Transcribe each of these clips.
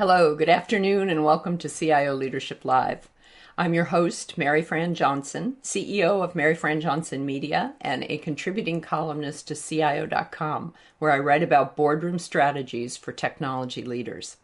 Hello, good afternoon, and welcome to CIO Leadership Live. I'm your host, Mary Fran Johnson, CEO of Mary Fran Johnson Media and a contributing columnist to CIO.com, where I write about boardroom strategies for technology leaders.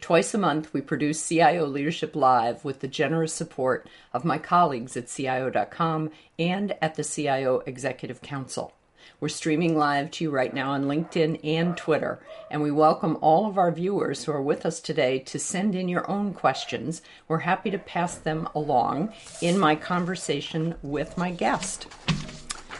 Twice a month, we produce CIO Leadership Live with the generous support of my colleagues at CIO.com and at the CIO Executive Council. We're streaming live to you right now on LinkedIn and Twitter, and we welcome all of our viewers who are with us today to send in your own questions. We're happy to pass them along in my conversation with my guest.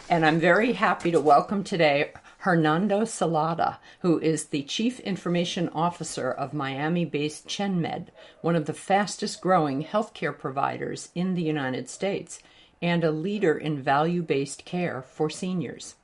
And I'm very happy to welcome today Hernando Celada, who is the Chief Information Officer of Miami based ChenMed, one of the fastest growing healthcare providers in the United States, and a leader in value based care for seniors.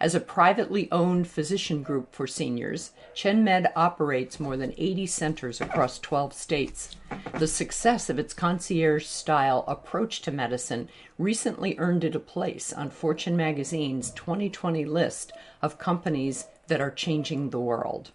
As a privately owned physician group for seniors, ChenMed operates more than 80 centers across 12 states. The success of its concierge style approach to medicine recently earned it a place on Fortune magazine's 2020 list of companies that are changing the world.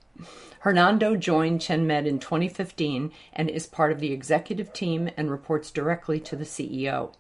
Hernando joined ChenMed in 2015 and is part of the executive team and reports directly to the CEO.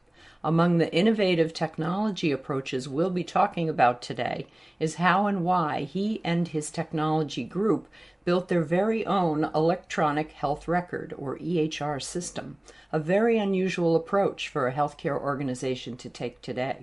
Among the innovative technology approaches we'll be talking about today is how and why he and his technology group built their very own electronic health record, or EHR system, a very unusual approach for a healthcare organization to take today.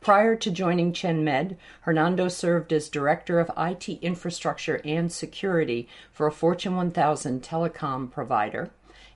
Prior to joining ChenMed, Hernando served as Director of IT Infrastructure and Security for a Fortune 1000 telecom provider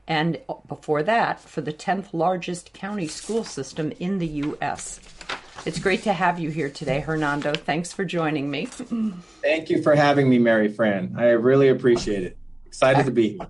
and before that, for the 10th largest county school system in the U.S. It's great to have you here today, Hernando. Thanks for joining me. Thank you for having me, Mary Fran. I really appreciate it. Excited to be here.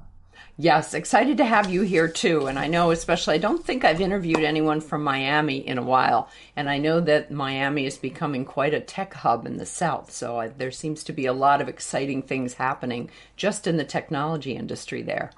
Yes, excited to have you here too. And I know, especially, I don't think I've interviewed anyone from Miami in a while. And I know that Miami is becoming quite a tech hub in the South. So I, there seems to be a lot of exciting things happening just in the technology industry there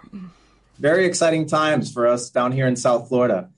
very exciting times for us down here in South Florida.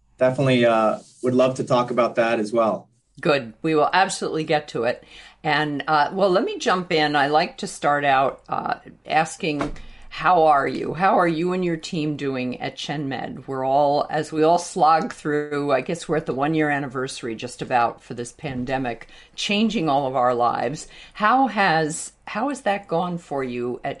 Definitely uh, would love to talk about that as well. Good. We will absolutely get to it. And uh, well, let me jump in. I like to start out uh, asking, how are you? How are you and your team doing at ChenMed? We're all, as we all slog through, I guess we're at the one year anniversary just about for this pandemic, changing all of our lives. How has how has that gone for you at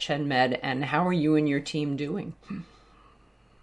ChenMed, and how are you and your team doing?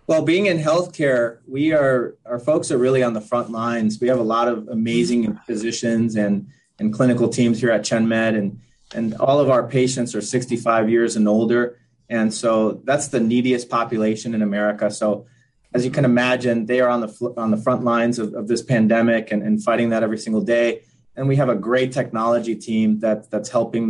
Well, being in healthcare, we are our folks are really on the front lines. We have a lot of amazing physicians and and clinical teams here at ChenMed, and and all of our patients are 65 years and older, and so that's the neediest population in America. So, as you can imagine, they are on the on the front lines of, of this pandemic and, and fighting that every single day. And we have a great technology team that that's helping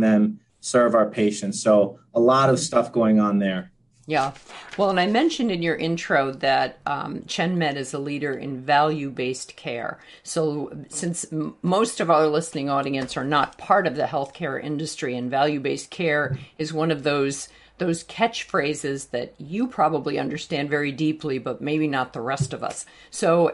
them serve our patients. So, a lot of stuff going on there. Yeah. Well, and I mentioned in your intro that um, ChenMed is a leader in value based care. So, since m- most of our listening audience are not part of the healthcare industry, and value based care is one of those those catchphrases that you probably understand very deeply, but maybe not the rest of us. So,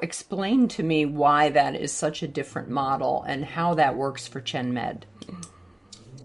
explain to me why that is such a different model and how that works for ChenMed.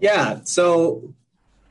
Yeah. So,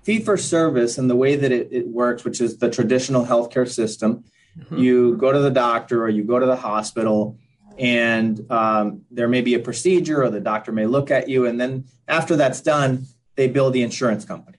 fee for service and the way that it, it works, which is the traditional healthcare system, mm-hmm. you go to the doctor or you go to the hospital, and um, there may be a procedure, or the doctor may look at you, and then after that's done, they bill the insurance company.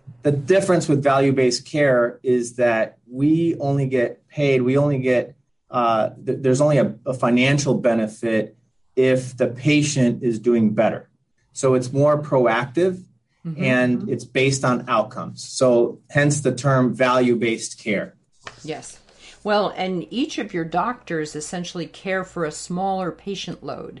The difference with value based care is that we only get paid, we only get, uh, th- there's only a, a financial benefit if the patient is doing better. So it's more proactive mm-hmm. and it's based on outcomes. So, hence the term value based care. Yes. Well, and each of your doctors essentially care for a smaller patient load.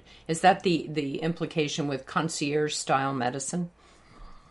Is that the, the implication with concierge style medicine?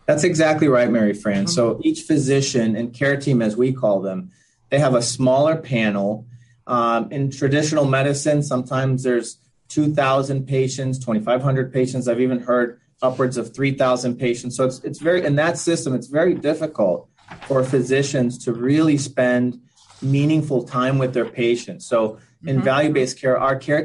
That's exactly right, Mary Fran. Mm-hmm. So each physician and care team, as we call them, they have a smaller panel. Um, in traditional medicine, sometimes there's 2,000 patients, 2,500 patients. I've even heard upwards of 3,000 patients. So it's, it's very, in that system, it's very difficult for physicians to really spend meaningful time with their patients. So in mm-hmm. value based care, our care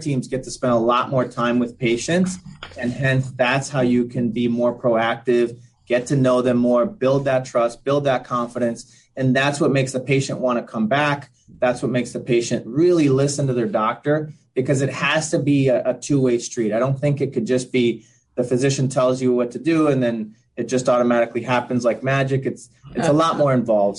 teams get to spend a lot more time with patients. And hence, that's how you can be more proactive, get to know them more, build that trust, build that confidence. And that's what makes the patient want to come back. That's what makes the patient really listen to their doctor because it has to be a, a two way street. I don't think it could just be the physician tells you what to do and then it just automatically happens like magic. It's it's a lot more involved.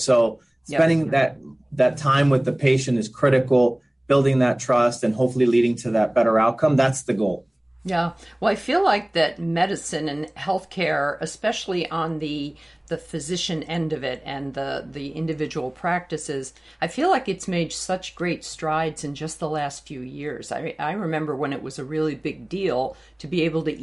So spending yep. that that time with the patient is critical, building that trust and hopefully leading to that better outcome. That's the goal. Yeah. Well, I feel like that medicine and healthcare, especially on the the physician end of it and the the individual practices, I feel like it's made such great strides in just the last few years. I I remember when it was a really big deal to be able to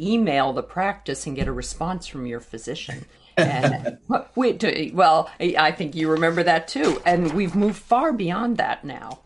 email the practice and get a response from your physician. and wait, well, I think you remember that too. And we've moved far beyond that now.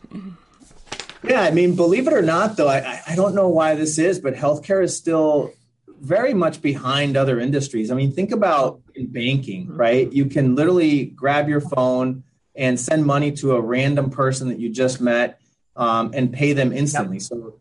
Yeah, I mean, believe it or not, though, I, I don't know why this is, but healthcare is still very much behind other industries. I mean, think about in banking, mm-hmm. right? You can literally grab your phone and send money to a random person that you just met um, and pay them instantly. Yep. So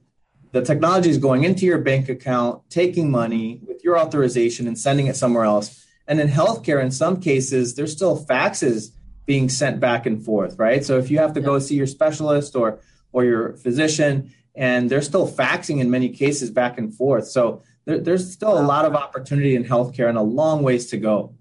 the technology is going into your bank account, taking money with your authorization and sending it somewhere else. And in healthcare, in some cases, there's still faxes being sent back and forth, right? So if you have to yep. go see your specialist or or your physician, and they're still faxing in many cases back and forth. So there, there's still a lot of opportunity in healthcare and a long ways to go.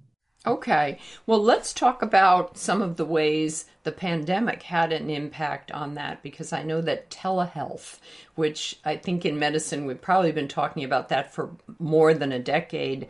Okay. Well, let's talk about some of the ways the pandemic had an impact on that because I know that telehealth, which I think in medicine we've probably been talking about that for more than a decade,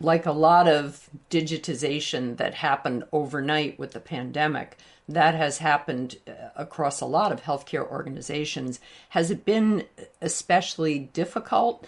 like a lot of digitization that happened overnight with the pandemic, that has happened uh, across a lot of healthcare organizations. Has it been especially difficult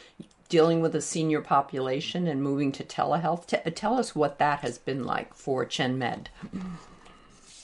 dealing with a senior population and moving to telehealth? T- tell us what that has been like for ChenMed.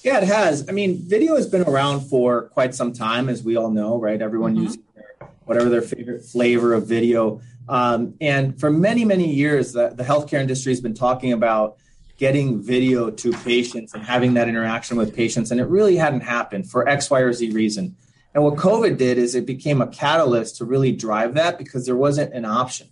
Yeah, it has. I mean, video has been around for quite some time, as we all know, right? Everyone mm-hmm. uses their, whatever their favorite flavor of video. Um, and for many, many years, the, the healthcare industry has been talking about getting video to patients and having that interaction with patients. And it really hadn't happened for X, Y, or Z reason. And what COVID did is it became a catalyst to really drive that because there wasn't an option.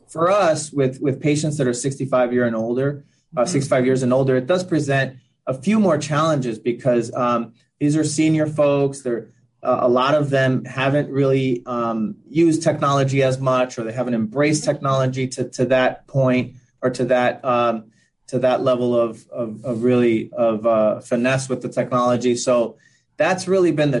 For us, with, with patients that are 65 year and older, uh, mm-hmm. 65 years and older, it does present a few more challenges because um, these are senior folks. They're uh, a lot of them haven't really um, used technology as much, or they haven't embraced technology to, to that point or to that um, to that level of, of, of really of uh, finesse with the technology. So that's really been the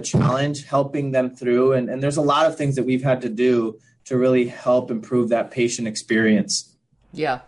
challenge, helping them through. And, and there's a lot of things that we've had to do to really help improve that patient experience. Yeah.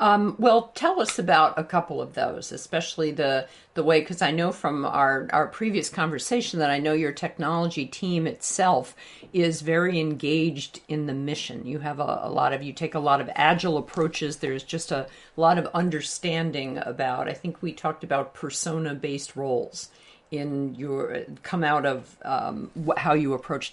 Um, well, tell us about a couple of those, especially the the way because I know from our our previous conversation that I know your technology team itself is very engaged in the mission. You have a, a lot of you take a lot of agile approaches. There's just a lot of understanding about. I think we talked about persona based roles in your come out of um, how you approach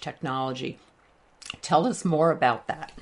technology. Tell us more about that.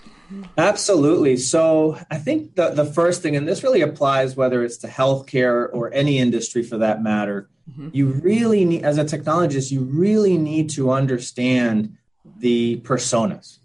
Absolutely. So I think the, the first thing, and this really applies whether it's to healthcare or any industry for that matter, mm-hmm. you really need, as a technologist, you really need to understand the personas,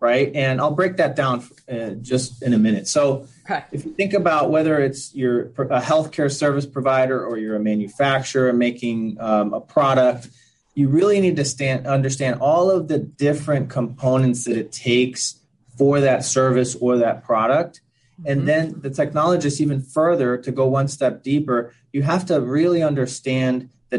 right? And I'll break that down uh, just in a minute. So okay. if you think about whether it's you're a healthcare service provider or you're a manufacturer making um, a product, you really need to stand, understand all of the different components that it takes for that service or that product. And mm-hmm. then the technologist, even further, to go one step deeper, you have to really understand the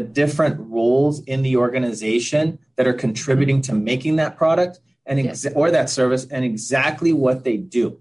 different roles in the organization that are contributing to making that product and ex- yes. or that service and exactly what they do.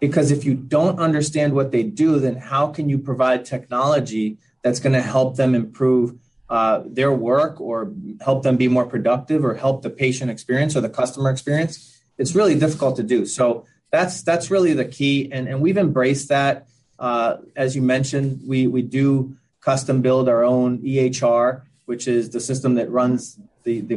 Because if you don't understand what they do, then how can you provide technology that's going to help them improve uh, their work or help them be more productive or help the patient experience or the customer experience? It's really difficult to do. So that's that's really the key, and and we've embraced that. Uh, as you mentioned, we we do custom build our own EHR, which is the system that runs the the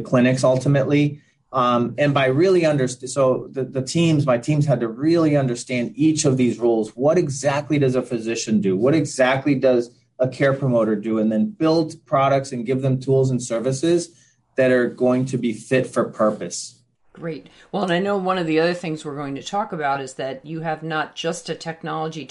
clinics ultimately. Um, and by really understand, so the, the teams, my teams had to really understand each of these roles. What exactly does a physician do? What exactly does a care promoter do? And then build products and give them tools and services that are going to be fit for purpose. Great. Well, and I know one of the other things we're going to talk about is that you have not just a technology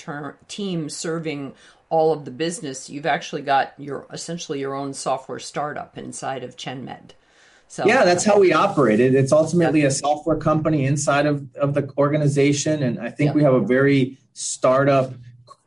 team serving all of the business. You've actually got your essentially your own software startup inside of ChenMed. So yeah, that's how we operate it. It's ultimately a software company inside of, of the organization, and I think we have a very startup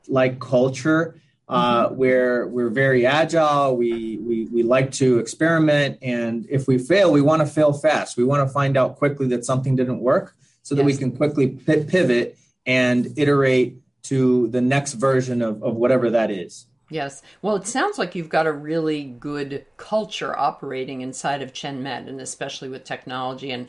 like culture uh, mm-hmm. where we're very agile. We, we we like to experiment, and if we fail, we want to fail fast. We want to find out quickly that something didn't work, so that yes. we can quickly pivot and iterate to the next version of, of whatever that is. Yes. Well, it sounds like you've got a really good culture operating inside of ChenMed, and especially with technology. And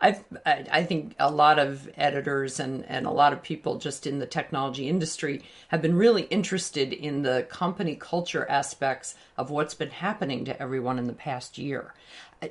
I've, I, I think a lot of editors and, and a lot of people just in the technology industry have been really interested in the company culture aspects of what's been happening to everyone in the past year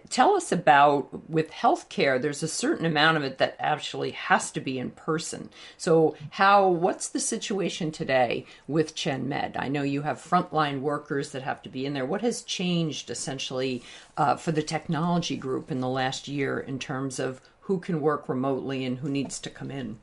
tell us about with healthcare there's a certain amount of it that actually has to be in person. So how what's the situation today with ChenMed? I know you have frontline workers that have to be in there. What has changed essentially uh, for the technology group in the last year in terms of who can work remotely and who needs to come in?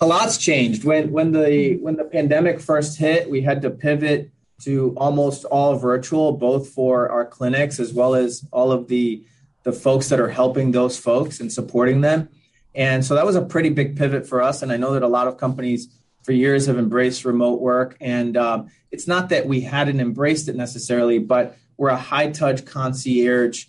A lot's changed. When when the when the pandemic first hit we had to pivot to almost all virtual, both for our clinics as well as all of the the folks that are helping those folks and supporting them. And so that was a pretty big pivot for us. And I know that a lot of companies for years have embraced remote work. And um, it's not that we hadn't embraced it necessarily, but we're a high touch concierge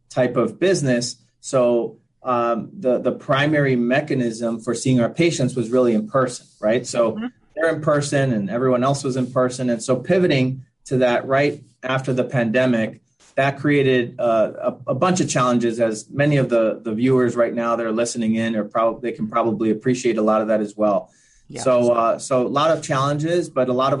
type of business. So um, the the primary mechanism for seeing our patients was really in person, right? So mm-hmm they're in person and everyone else was in person. And so pivoting to that right after the pandemic, that created uh, a, a, bunch of challenges as many of the, the viewers right now that are listening in are probably they can probably appreciate a lot of that as well. Yeah. So, uh, so a lot of challenges, but a lot of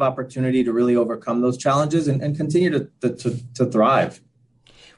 opportunity to really overcome those challenges and, and continue to, to, to thrive.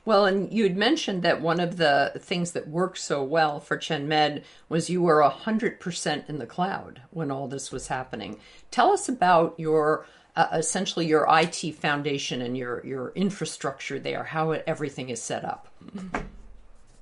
Well, and you had mentioned that one of the things that worked so well for ChenMed was you were 100% in the cloud when all this was happening. Tell us about your uh, essentially your IT foundation and your, your infrastructure there, how it, everything is set up.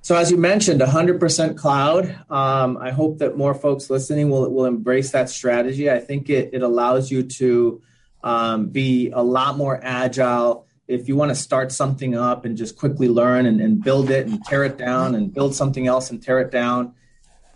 So, as you mentioned, 100% cloud. Um, I hope that more folks listening will, will embrace that strategy. I think it, it allows you to um, be a lot more agile if you want to start something up and just quickly learn and, and build it and tear it down and build something else and tear it down,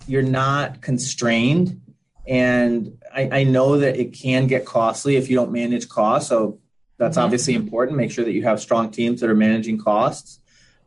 you're not constrained. And I, I know that it can get costly if you don't manage costs. So that's mm-hmm. obviously important. Make sure that you have strong teams that are managing costs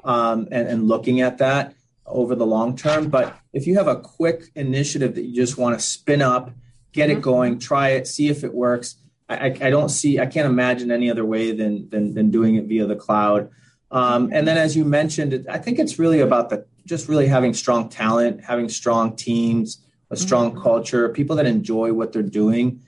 um, and, and looking at that over the long term. But if you have a quick initiative that you just want to spin up, get mm-hmm. it going, try it, see if it works I, I don't see, I can't imagine any other way than than, than doing it via the cloud. Um, and then, as you mentioned, I think it's really about the just really having strong talent, having strong teams, a strong mm-hmm. culture, people that enjoy what they're doing,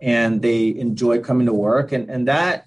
and they enjoy coming to work. And and that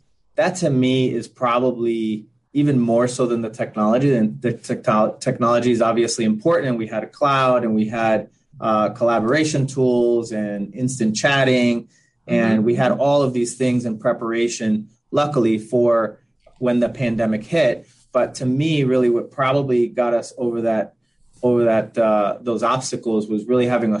that to me is probably even more so than the technology. And the te- technology is obviously important, and we had a cloud, and we had uh, collaboration tools and instant chatting and mm-hmm. we had all of these things in preparation, luckily, for when the pandemic hit. But to me, really, what probably got us over that over that uh, those obstacles was really having a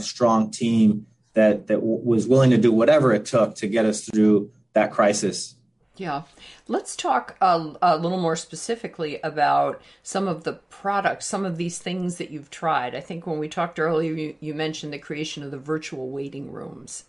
strong team that that w- was willing to do whatever it took to get us through that crisis. Yeah. Let's talk a, a, little more specifically about some of the products, some of these things that you've tried. I think when we talked earlier, you, you mentioned the creation of the virtual waiting rooms.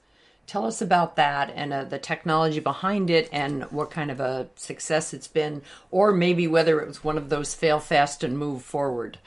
Tell us about that and uh, the technology behind it and what kind of a success it's been, or maybe whether it was one of those fail fast and move forward.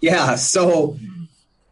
Yeah. So,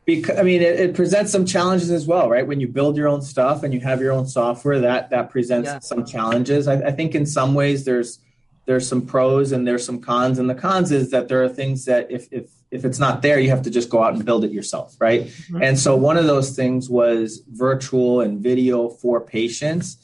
because, I mean, it, it, presents some challenges as well, right? When you build your own stuff and you have your own software, that that presents yeah. some challenges. I, I think in some ways there's there's some pros and there's some cons, and the cons is that there are things that if if if it's not there, you have to just go out and build it yourself, right? Mm-hmm. And so one of those things was virtual and video for patients.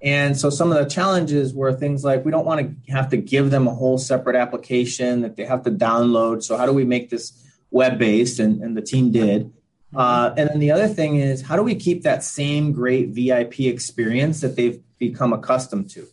And so some of the challenges were things like we don't want to have to give them a whole separate application that they have to download. So how do we make this web based? And, and the team did. Mm-hmm. Uh, and then the other thing is how do we keep that same great VIP experience that they've become accustomed to,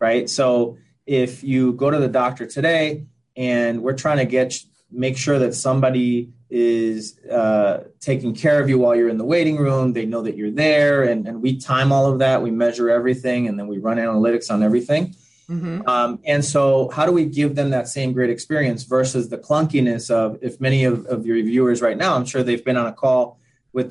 right? So if you go to the doctor today and we're trying to get make sure that somebody is uh, taking care of you while you're in the waiting room. They know that you're there, and, and we time all of that. We measure everything, and then we run analytics on everything. Mm-hmm. Um, and so, how do we give them that same great experience versus the clunkiness of if many of, of your viewers right now, I'm sure they've been on a call with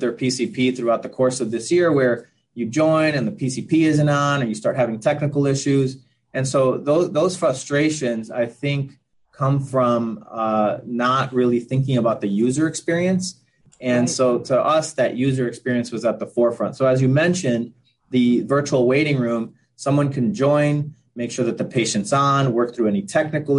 their PCP throughout the course of this year where you join and the PCP isn't on, and you start having technical issues. And so, those, those frustrations, I think, come from uh, not really thinking about the user experience. And right. so to us, that user experience was at the forefront. So as you mentioned, the virtual waiting room, someone can join, make sure that the patient's on, work through any technical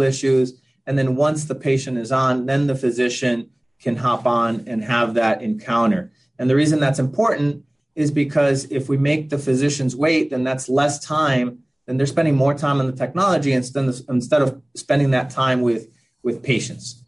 issues. And then once the patient is on, then the physician can hop on and have that encounter. And the reason that's important is because if we make the physicians wait, then that's less time then they're spending more time on the technology instead of, instead of spending that time with with patients.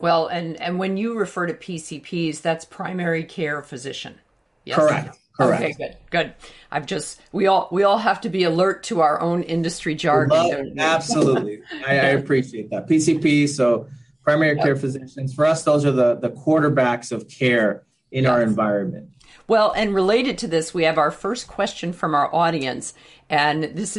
Well, and and when you refer to PCPs, that's primary care physician. Yes? Correct. Correct. Okay, good, good. I've just we all we all have to be alert to our own industry jargon. absolutely, I, I, appreciate that. PCP, so primary yep. care physicians. For us, those are the the quarterbacks of care in yes. our environment. Well, and related to this, we have our first question from our audience. And this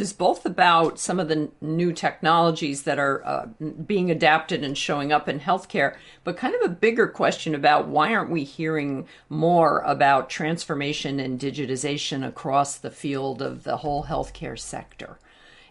is both about some of the new technologies that are uh, being adapted and showing up in healthcare, but kind of a bigger question about why aren't we hearing more about transformation and digitization across the field of the whole healthcare sector?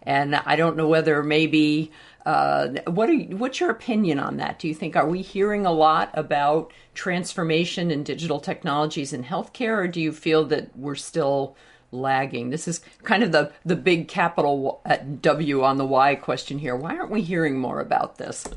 And I don't know whether maybe uh, what are you, what's your opinion on that? Do you think are we hearing a lot about transformation and digital technologies in healthcare, or do you feel that we're still lagging? This is kind of the the big capital W on the Y question here. Why aren't we hearing more about this?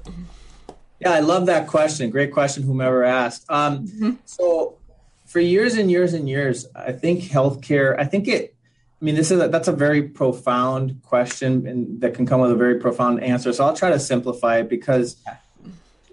Yeah, I love that question. Great question, whomever asked. Um, mm-hmm. So, for years and years and years, I think healthcare. I think it I mean, this is a, that's a very profound question, and that can come with a very profound answer. So I'll try to simplify it because,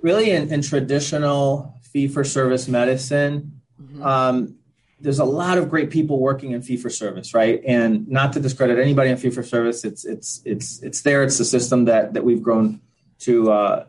really, in, in traditional fee for service medicine, mm-hmm. um, there's a lot of great people working in fee for service, right? And not to discredit anybody in fee for service, it's it's it's it's there. It's the system that that we've grown to. Uh,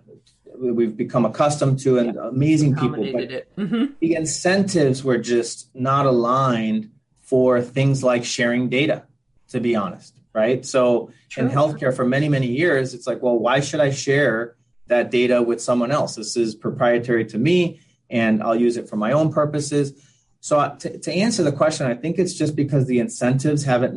we've become accustomed to and yeah. amazing people but mm-hmm. the incentives were just not aligned for things like sharing data, to be honest, right? So in healthcare for many, many years, it's like, well, why should I share that data with someone else? This is proprietary to me and I'll use it for my own purposes. So uh, to, to answer the question, I think it's just because the incentives haven't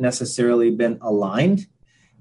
necessarily been aligned.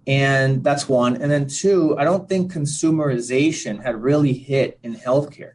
And that's one. And then two, I don't think consumerization had really hit in healthcare.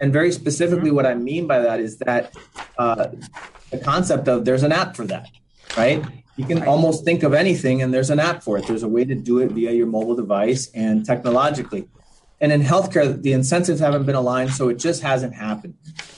And very specifically, mm-hmm. what I mean by that is that uh, the concept of there's an app for that, right? You can almost think of anything and there's an app for it. There's a way to do it via your mobile device and technologically. And in healthcare, the incentives haven't been aligned, so it just hasn't happened.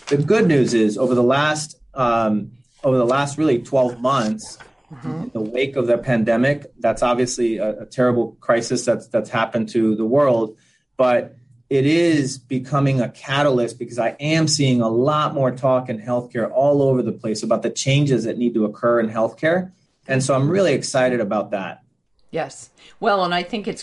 The good news is over the last um, over the last really 12 months, mm-hmm. in the wake of the pandemic, that's obviously a, a terrible crisis that's that's happened to the world. But it is becoming a catalyst because I am seeing a lot more talk in healthcare all over the place about the changes that need to occur in healthcare. And so I'm really excited about that. Yes. Well, and I think it's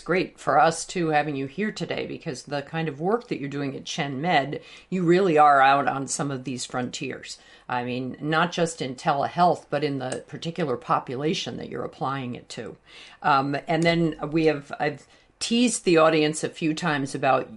great for us too having you here today because the kind of work that you're doing at ChenMed, you really are out on some of these frontiers. I mean, not just in telehealth, but in the particular population that you're applying it to. Um, and then we have, I've teased the audience a few times about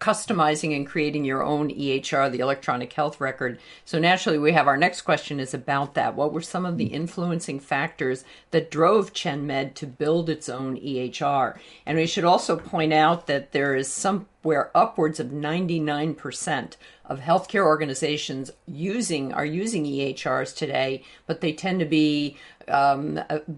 customizing and creating your own EHR, the electronic health record. So naturally, we have our next question is about that. What were some of the influencing factors that drove ChenMed to build its own EHR? And we should also point out that there is somewhere upwards of 99% of healthcare organizations using are using EHRs today, but they tend to be um, uh,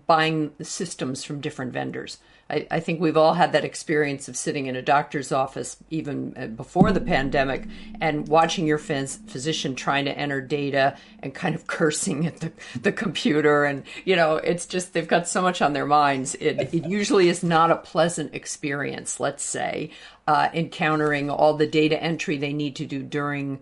buying systems from different vendors. I, I, think we've all had that experience of sitting in a doctor's office even uh, before the pandemic and watching your phys- physician trying to enter data and kind of cursing at the, the computer. And, you know, it's just they've got so much on their minds. It, it usually is not a pleasant experience, let's say, uh, encountering all the data entry they need to do during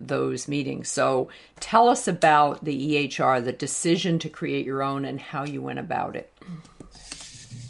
those meetings. So tell us about the EHR, the decision to create your own, and how you went about it.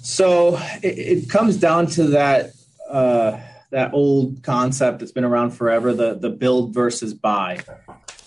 So it, it comes down to that uh, that old concept that's been around forever the the build versus buy.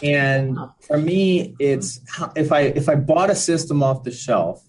And for me it's if i if i bought a system off the shelf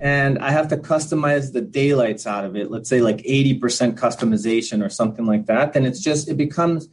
and i have to customize the daylights out of it let's say like 80% customization or something like that then it's just it becomes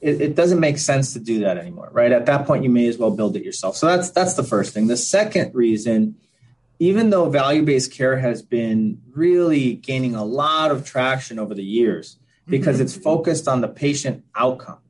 it, it doesn't make sense to do that anymore right? At that point you may as well build it yourself. So that's that's the first thing. The second reason even though value based care has been really gaining a lot of traction over the years because mm-hmm. it's focused on the patient outcome.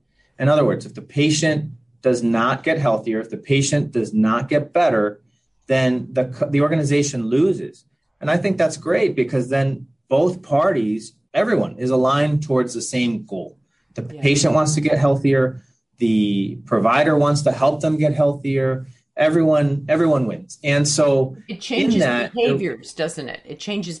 In other words, if the patient does not get healthier, if the patient does not get better, then the, the organization loses. And I think that's great because then both parties, everyone is aligned towards the same goal. The yeah. patient wants to get healthier, the provider wants to help them get healthier, everyone everyone wins and so it changes that, behaviors doesn't it it changes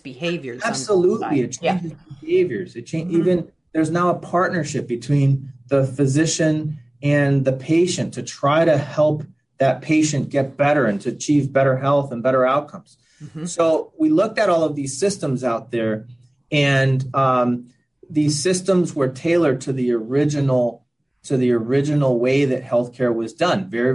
behaviors absolutely it changes yeah. behaviors it change, mm-hmm. even there's now a partnership between the physician and the patient to try to help that patient get better and to achieve better health and better outcomes mm-hmm. so we looked at all of these systems out there and um, these systems were tailored to the original to the original way that healthcare was done very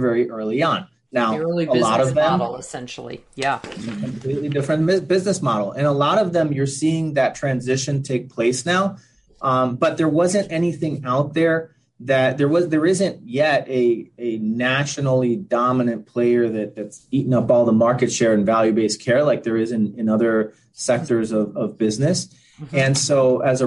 very early on now, a lot of them, model, essentially, yeah, completely different business model, and a lot of them you're seeing that transition take place now. Um, but there wasn't anything out there that there was there isn't yet a a nationally dominant player that that's eaten up all the market share in value based care like there is in, in other sectors of, of business. Mm-hmm. And so as a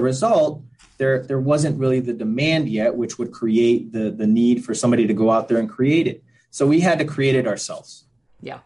result, there there wasn't really the demand yet, which would create the the need for somebody to go out there and create it. So we had to create it ourselves. Yeah.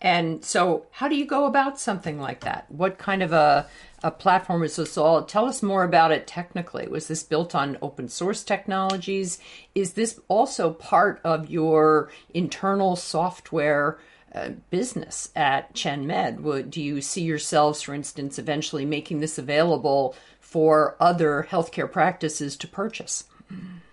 And so, how do you go about something like that? What kind of a, a platform is this all? Tell us more about it technically. Was this built on open source technologies? Is this also part of your internal software uh, business at ChenMed? Would, do you see yourselves, for instance, eventually making this available for other healthcare practices to purchase?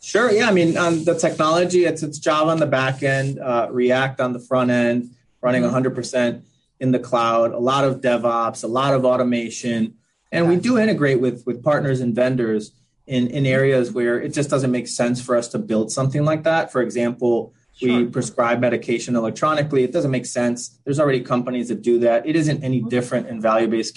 Sure. Yeah. I mean, um, the technology, it's it's Java on the back end, uh, React on the front end, running 100% mm-hmm. in the cloud, a lot of DevOps, a lot of automation. And we do integrate with, with partners and vendors in, in areas where it just doesn't make sense for us to build something like that. For example, sure. we prescribe medication electronically. It doesn't make sense. There's already companies that do that. It isn't any different in value based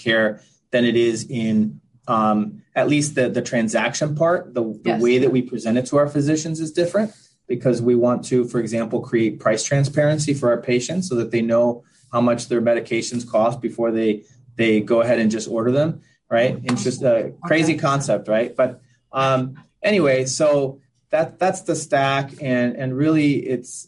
care than it is in um, at least the the transaction part, the, the yes. way that we present it to our physicians is different because we want to, for example, create price transparency for our patients so that they know how much their medications cost before they they go ahead and just order them. Right? It's just a crazy concept, right? But um, anyway, so that that's the stack, and and really, it's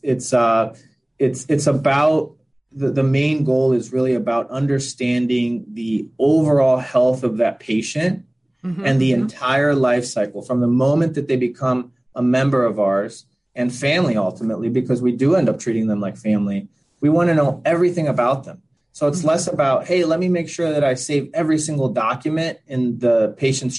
it's uh, it's it's about the, the main goal is really about understanding the overall health of that patient mm-hmm, and the mm-hmm. entire life cycle from the moment that they become a member of ours and family ultimately because we do end up treating them like family we want to know everything about them so it's mm-hmm. less about hey let me make sure that i save every single document in the patient's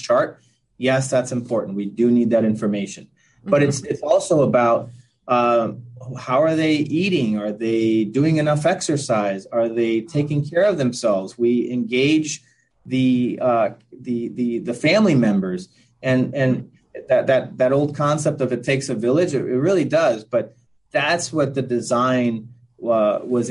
chart yes that's important we do need that information but mm-hmm. it's it's also about um, how are they eating? Are they doing enough exercise? Are they taking care of themselves? We engage the uh, the the the family members, and and that that that old concept of it takes a village. It, it really does, but that's what the design uh, was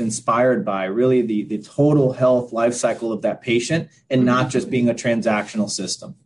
inspired by. Really, the the total health life cycle of that patient, and not just being a transactional system.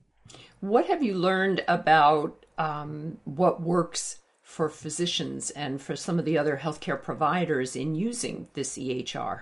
What have you learned about um, what works for physicians and for some of the other healthcare providers in using this EHR.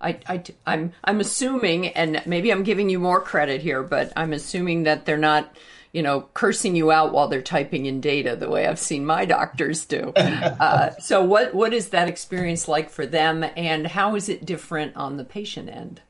I, I, I'm, I'm assuming, and maybe I'm giving you more credit here, but I'm assuming that they're not, you know, cursing you out while they're typing in data the way I've seen my doctors do. uh, so, what, what is that experience like for them, and how is it different on the patient end?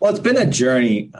Well, it's been a journey.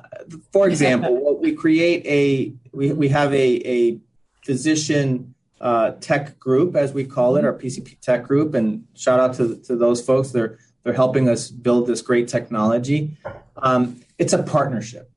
For example, we create a we, we have a, a physician uh, tech group, as we call it, our PCP tech group, and shout out to, to those folks. They're they're helping us build this great technology. Um, it's a partnership,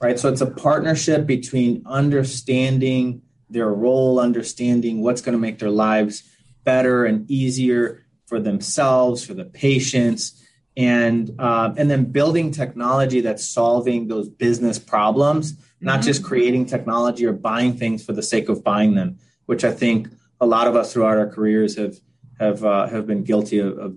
right? So it's a partnership between understanding their role, understanding what's going to make their lives better and easier for themselves, for the patients, and uh, and then building technology that's solving those business problems, mm-hmm. not just creating technology or buying things for the sake of buying them, which I think a lot of us throughout our careers have have uh, have been guilty of, of,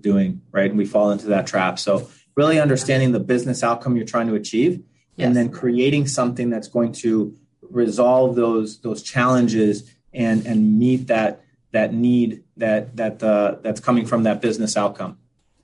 doing. Right, and we fall into that trap. So really understanding the business outcome you're trying to achieve, yes. and then creating something that's going to resolve those those challenges and and meet that that need that that uh, that's coming from that business outcome.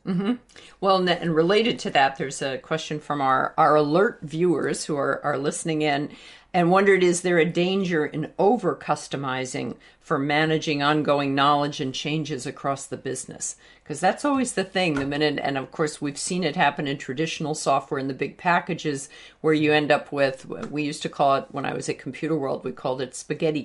Mm-hmm. Well, and related to that, there's a question from our, our alert viewers who are, are listening in and wondered is there a danger in over customizing for managing ongoing knowledge and changes across the business? Because that's always the thing. The minute, and of course, we've seen it happen in traditional software in the big packages where you end up with, we used to call it, when I was at Computerworld, we called it spaghetti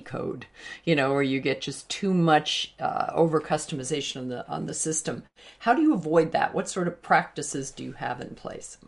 code, you know, where you get just too much uh, over customization on the, on the system. How do you avoid that? What sort of practices do you have in place?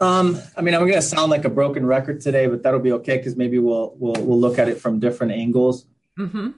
Um, I mean, I'm going to sound like a broken record today, but that'll be okay because maybe we'll we'll we'll look at it from different angles. Mm-hmm.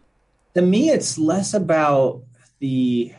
To me, it's less about the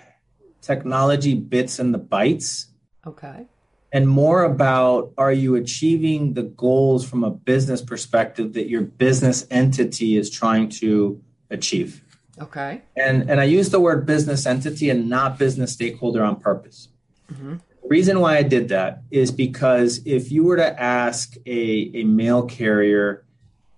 technology bits and the bytes. Okay. And more about are you achieving the goals from a business perspective that your business entity is trying to achieve? Okay. And and I use the word business entity and not business stakeholder on purpose. Mm-hmm reason why I did that is because if you were to ask a, a mail carrier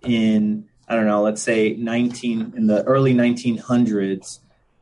in, I don't know, let's say 19 in the early 1900s,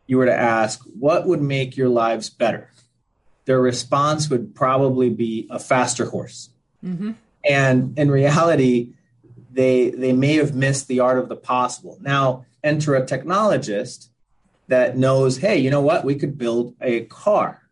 you were to ask, what would make your lives better? Their response would probably be a faster horse. Mm-hmm. And in reality, they they may have missed the art of the possible. Now, enter a technologist that knows, hey, you know what? We could build a car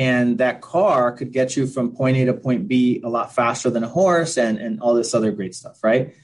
and that car could get you from point A to point B a lot faster than a horse and, and all this other great stuff, right?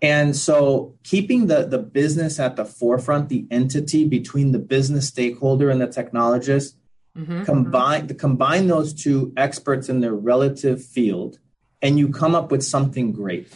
And so keeping the, the business at the forefront, the entity between the business stakeholder and the technologist, mm-hmm. combine the combine those two experts in their relative field, and you come up with something great.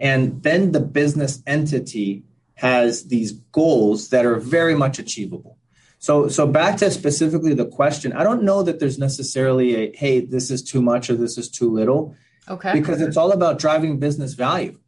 And then the business entity has these goals that are very much achievable. So, so back to specifically the question, I don't know that there's necessarily a, hey, this is too much or this is too little. Okay. Because it's all about driving business value.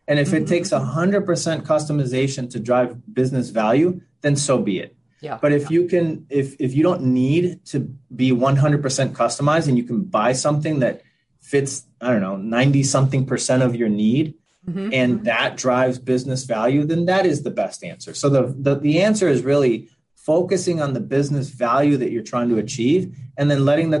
And if mm-hmm. it takes 100% customization to drive business value, then so be it. Yeah. But if you can, if if you don't need to be 100% customized and you can buy something that fits, I don't know, 90 something percent of your need, mm-hmm. and that drives business value, then that is the best answer. So the, the the answer is really focusing on the business value that you're trying to achieve, and then letting the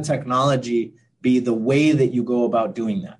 technology be the way that you go about doing that.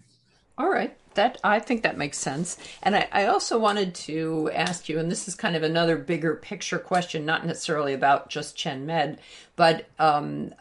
All right. That I think that makes sense. And I, I also wanted to ask you, and this is kind of another bigger picture question, not necessarily about just ChenMed, but um,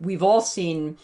we've all seen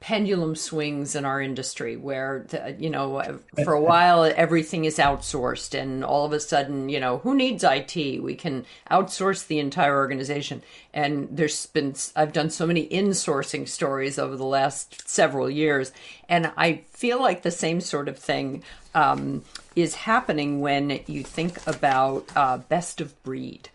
pendulum swings in our industry where the, you know for a while everything is outsourced and all of a sudden you know who needs IT we can outsource the entire organization. And there's been I've done so many insourcing stories over the last several years and I feel like the same sort of thing um, is happening when you think about uh, best of breed.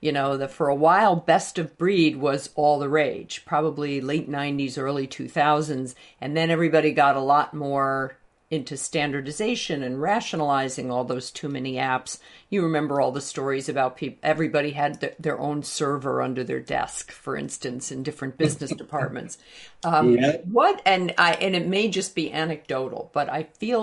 You know, that for a while, best of breed was all the rage, probably late 90s, early 2000s. And then everybody got a lot more into standardization and rationalizing all those too many apps. You remember all the stories about people, everybody had th- their own server under their desk, for instance, in different business departments. Um, yeah. What, and I, and it may just be anecdotal, but I feel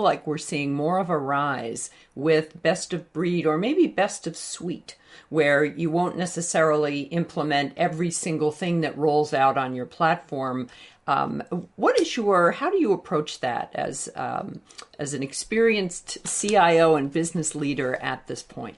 like we're seeing more of a rise with best of breed or maybe best of suite where you won't necessarily implement every single thing that rolls out on your platform um, what is your? How do you approach that as um, as an experienced CIO and business leader at this point?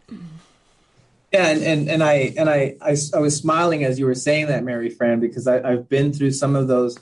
Yeah, and, and, and I and I, I, I was smiling as you were saying that, Mary Fran, because I, have been through some of those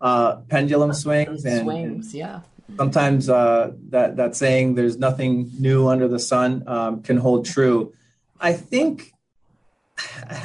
uh, pendulum swings and swings, yeah. Sometimes uh, that that saying "there's nothing new under the sun" um, can hold true. I think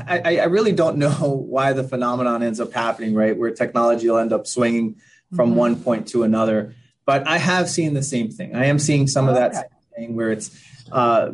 I, I, really don't know why the phenomenon ends up happening, right? Where technology will end up swinging from mm-hmm. one point to another. But I have seen the same thing. I am seeing some of that thing where it's uh,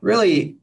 really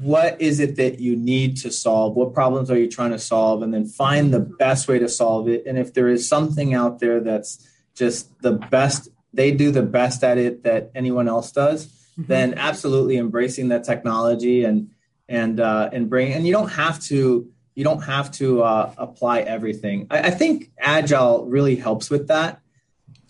what is it that you need to solve? What problems are you trying to solve? And then find the best way to solve it. And if there is something out there that's just the best, they do the best at it that anyone else does, mm-hmm. then absolutely embracing that technology and and uh, and bring. And you don't have to you don't have to uh, apply everything. I, I, think agile really helps with that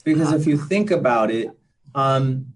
because if you think about it, um,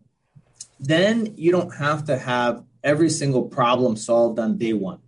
then you don't have to have every single problem solved on day one.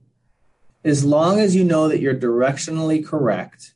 As long as you know that you're directionally correct,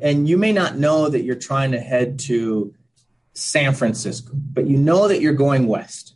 and you may not know that you're trying to head to San Francisco, but you know that you're going west.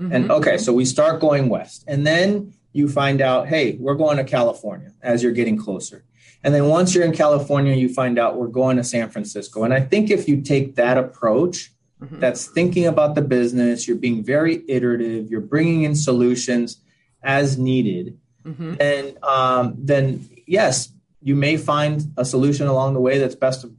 Mm-hmm. And okay, so we start going west. And then you find out, hey, we're going to California as you're getting closer. And then once you're in California, you find out we're going to San Francisco. And I think if you take that approach, mm-hmm. that's thinking about the business, you're being very iterative, you're bringing in solutions as needed, mm-hmm. and um, then yes, you may find a solution along the way that's best of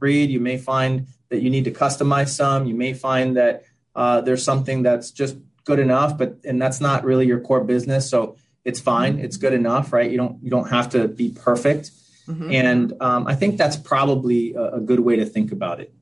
breed. You may find that you need to customize some. You may find that uh, there's something that's just good enough, but and that's not really your core business. So it's fine. It's good enough, right? You don't you don't have to be perfect. Mm-hmm. And um, I think that's probably a, a good way to think about it.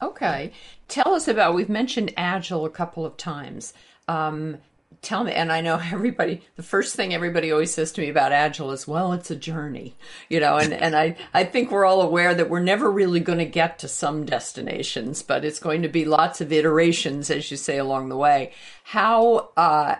Okay. Tell us about, we've mentioned Agile a couple of times. Um, tell me and i know everybody the first thing everybody always says to me about agile is well it's a journey you know and, and i i think we're all aware that we're never really going to get to some destinations but it's going to be lots of iterations as you say along the way how uh,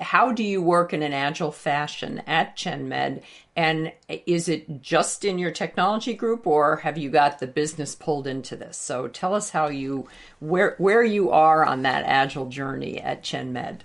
how do you work in an agile fashion at chenmed and is it just in your technology group or have you got the business pulled into this? So tell us how you where where you are on that agile journey at chenmed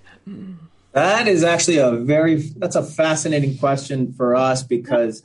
that is actually a very that's a fascinating question for us because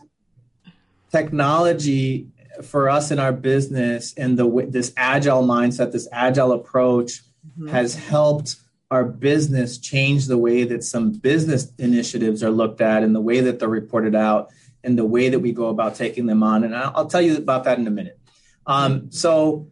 technology for us in our business and the this agile mindset, this agile approach mm-hmm. has helped our business change the way that some business initiatives are looked at and the way that they're reported out and the way that we go about taking them on. And I'll, tell you about that in a minute. Um, so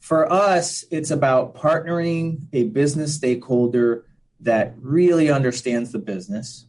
for us, it's about partnering a business stakeholder that really understands the business,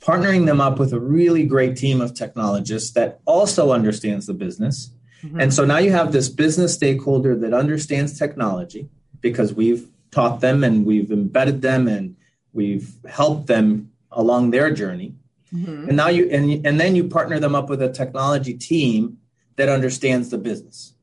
partnering them up with a really great team of technologists that also understands the business. Mm-hmm. And so now you have this business stakeholder that understands technology because we've taught them and we've embedded them and we've helped them along their journey. Mm-hmm. And now you and, and then you partner them up with a technology team that understands the business.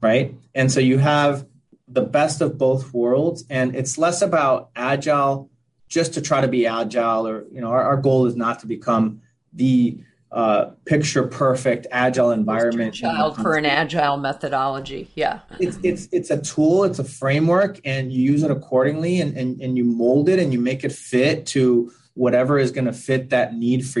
Right? And so you have the best of both worlds and it's less about agile just to try to be agile or you know our, our goal is not to become the uh, picture perfect agile environment. child for an agile methodology yeah. It's it's it's a tool it's a framework and you use it accordingly and and, and you mold it and you make it fit to whatever is going to fit that need for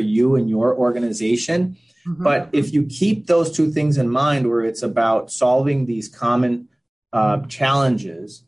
you and your organization. Mm-hmm. but if you keep those two things in mind where it's about solving these common uh, challenges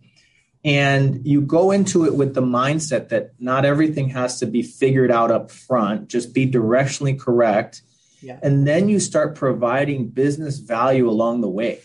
and you go into it with the mindset that not everything has to be figured out up front. Just be directionally correct. Yeah. and then you start providing business value along the way.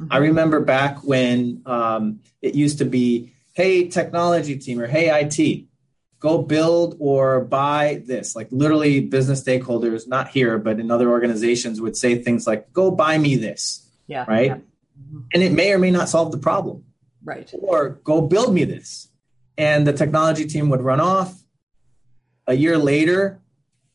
Mm-hmm. i remember back when um, it used to be hey technology team or hey it go build or buy this. Like literally business stakeholders not here but in other organizations would say things like go buy me this yeah. right? Yeah. and it may or may not solve the problem Right. Or go build me this. And the technology team would run off. A year later,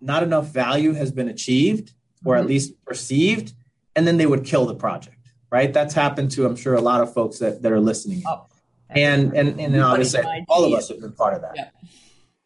not enough value has been achieved or mm-hmm. at least perceived. And then they would kill the project. Right. That's happened to, I'm sure, a lot of folks that, that are listening. Oh, and, and, and obviously all of us have been part of that. Yeah.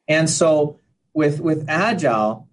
And so with with agile,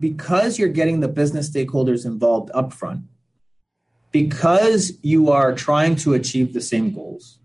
because you're getting the business stakeholders involved upfront, because you are trying to achieve the same goals,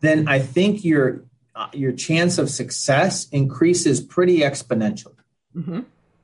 then I think your uh, your chance of success increases pretty exponentially. Mm-hmm.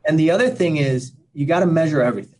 And the other thing is you got to measure everything.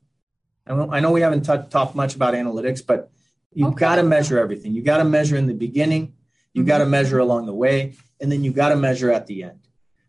I know we haven't t- talked much about analytics, but you've okay. got to measure everything. You got to measure in the beginning, you mm-hmm. got to measure along the way, and then you got to measure at the end.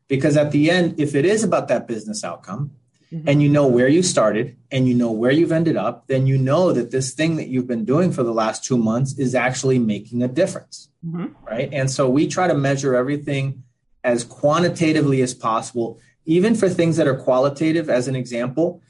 Because at the end, if it is about that business outcome, mm-hmm. and you know where you started and you know where you've ended up, then you know that this thing that you've been doing for the last two months is actually making a difference. Mm-hmm. Right. And so we try to measure everything as quantitatively as possible, even for things that are qualitative, as an example,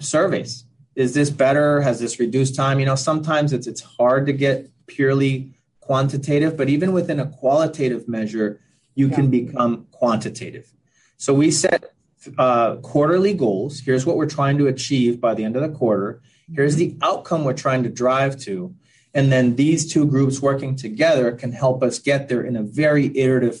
surveys. Is this better? Has this reduced time? You know, sometimes it's it's hard to get purely quantitative, but even within a qualitative measure, you yeah. can become quantitative. So we set uh, quarterly goals. Here's what we're trying to achieve by the end of the quarter. Here's the outcome we're trying to drive to. And then these two groups working together can help us get there in a very iterative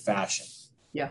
fashion. Yeah.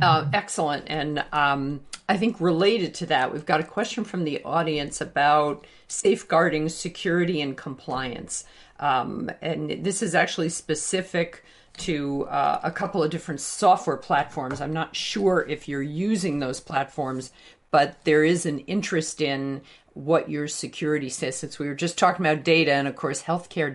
Uh, excellent. And um, I think related to that, we've got a question from the audience about safeguarding security and compliance. Um, and this is actually specific to uh, a couple of different software platforms. I'm not sure if you're using those platforms, but there is an interest in what your security says. Since we were just talking about data, and of course, healthcare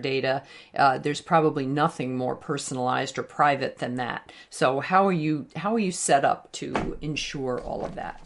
data, uh, there's probably nothing more personalized or private than that. So, how are you how are you set up to ensure all of that?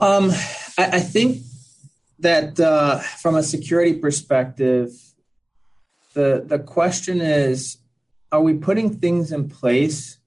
Um, I, I think that uh, from a security perspective, the the question is are we putting things in place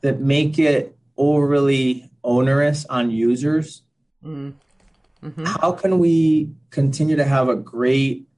that make it overly onerous on users? Mm. Mm-hmm. How can we continue to have a great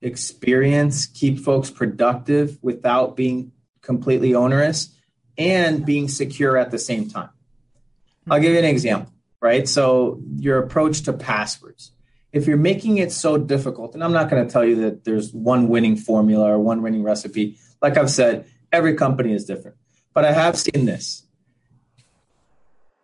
experience, keep folks productive without being completely onerous and being secure at the same time? Mm-hmm. I'll give you an example, right? So, your approach to passwords. If you're making it so difficult, and I'm not going to tell you that there's one winning formula or one winning recipe, like I've said, every company is different. But I have seen this.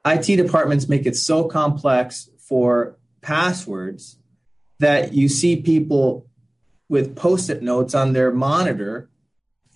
IT departments make it so complex for passwords that you see people with post-it notes on their monitor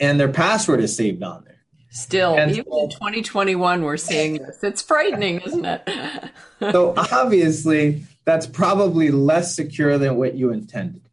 and their password is saved on there. Still, and even so, in 2021, we're seeing this. It's frightening, isn't it? so obviously, that's probably less secure than what you intended.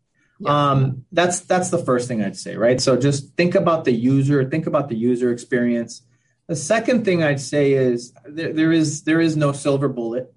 Yeah. Um, that's that's the first thing I'd say, right? So just think about the user, think about the user experience. The second thing I'd say is there, there is there is no silver bullet,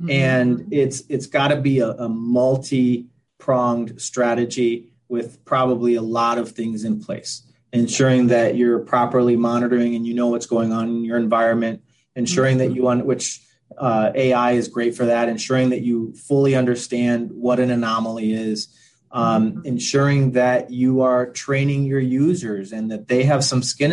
mm-hmm. and it's it's got to be a, a multi pronged strategy with probably a lot of things in place, ensuring that you're properly monitoring and you know what's going on in your environment, ensuring mm-hmm. that you want which uh, AI is great for that, ensuring that you fully understand what an anomaly is um, mm-hmm. ensuring that you are training your users and that they have some skin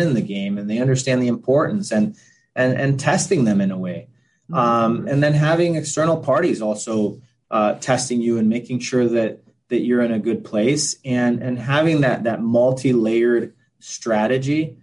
in the game and they understand the importance and and and testing them in a way mm-hmm. um, and then having external parties also uh, testing you and making sure that that you're in a good place and and having that that multi-layered strategy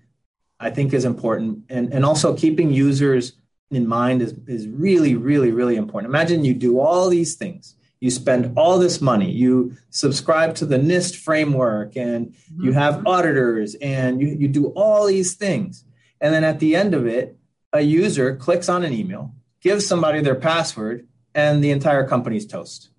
i think is important and and also keeping users in mind is is really really really important imagine you do all these things you spend all this money. You subscribe to the nist framework and you have mm-hmm. auditors and you, you do all these things. And then at the end of it a user clicks on an email gives somebody their password and the entire company's toast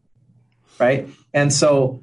right? And so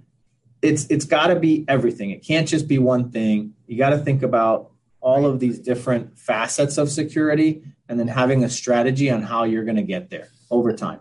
it's it's got to be everything. It can't just be one thing. You got to think about all of these different facets of security and then having a strategy on how you're going to get there over time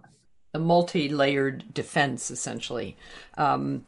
a multi-layered defense, essentially. Um,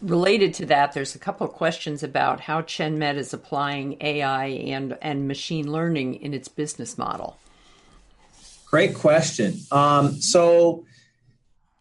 related to that, there's a couple of questions about how ChenMed is applying AI and and machine learning in its business model. Great question. Um, so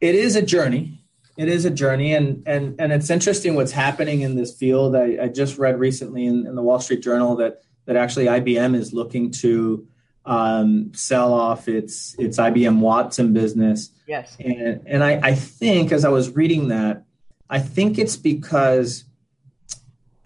it is a journey. It is a journey, and and and it's interesting what's happening in this field. I, I just read recently in, in the Wall Street Journal that that actually IBM is looking to um, sell off its its IBM Watson business. Yes, and and I, I think as I was reading that, I think it's because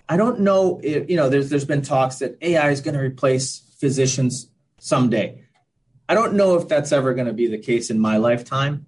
I don't know if you know. There's there's been talks that AI is going to replace physicians someday. I don't know if that's ever going to be the case in my lifetime.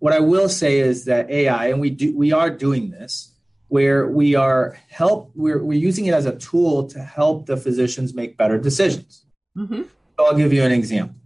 What I will say is that AI, and we do we are doing this, where we are help we're we're using it as a tool to help the physicians make better decisions. Mm-hmm. I'll give you an example.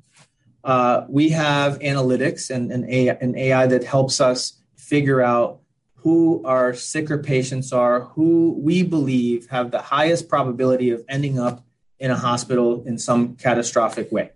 Uh, we have analytics and an AI, an AI that helps us figure out who our sicker patients are, who we believe have the highest probability of ending up in a hospital in some catastrophic way.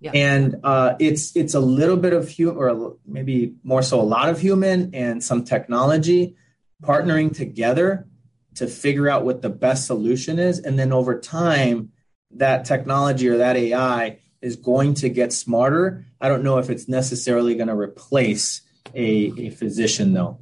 Yeah. And uh, it's it's a little bit of human, or maybe more so, a lot of human and some technology partnering together to figure out what the best solution is, and then over time that technology or that AI is going to get smarter. I don't know if it's necessarily going to replace a, a physician, though.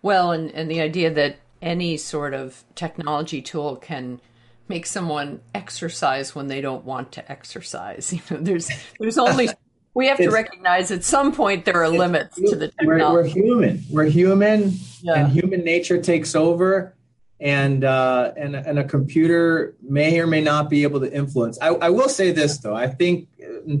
Well, and, and the idea that any sort of technology tool can make someone exercise when they don't want to exercise. You know, there's there's only we have to recognize at some point there are limits to the technology. We're, we're human. We're human, yeah. and human nature takes over. And uh, and and a computer may or may not be able to influence. I, I will say this though. I think in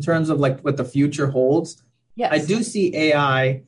terms of like what the future holds, yes. I do see AI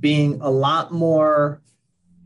being a lot more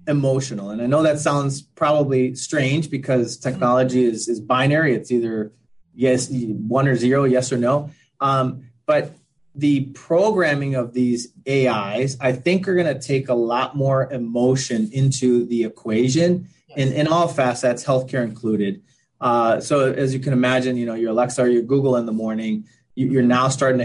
emotional. And I know that sounds probably strange because technology is is binary. It's either yes, one or zero, yes or no. Um, but the programming of these AIs, I think, are going to take a lot more emotion into the equation in, in all facets, healthcare included. Uh, so as you can imagine, you know, your Alexa or your Google in the morning, you, are now starting to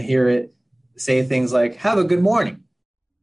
hear it say things like, have a good morning.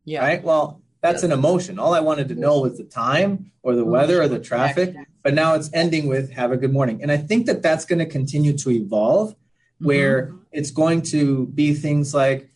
Yeah. Right. Well, that's an emotion. All I wanted to know was the time or the weather or the traffic, but now it's ending with have a good morning. And I think that that's going to continue to evolve where mm-hmm. it's going to be things like,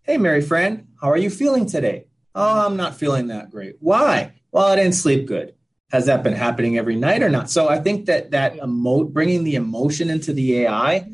Hey, Mary Fran, how are you feeling today? Oh, I'm not feeling that great. Why? Well, I didn't sleep good. Has that been happening every night or not? So I think that that emo- bringing the emotion into the AI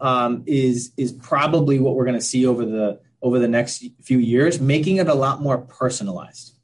um, is is probably what we're going to see over the over the next few years, making it a lot more personalized.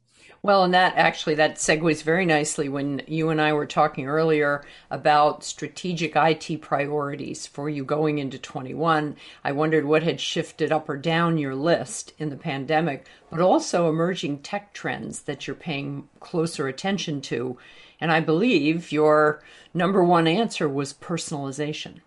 Well, and that actually that segues very nicely when you and I were talking earlier about strategic IT priorities for you going into 21. I wondered what had shifted up or down your list in the pandemic, but also emerging tech trends that you're paying closer attention to. And I believe your number one answer was personalization.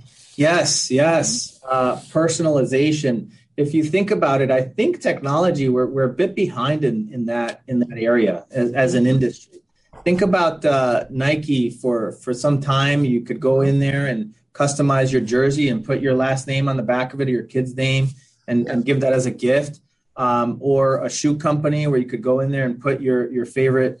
Yes, yes. Uh, personalization if you think about it, I think technology we're we're a bit behind in, in that in that area as, as an industry. Think about uh, Nike for for some time. You could go in there and customize your jersey and put your last name on the back of it or your kid's name and, and give that as a gift. Um, or a shoe company where you could go in there and put your your favorite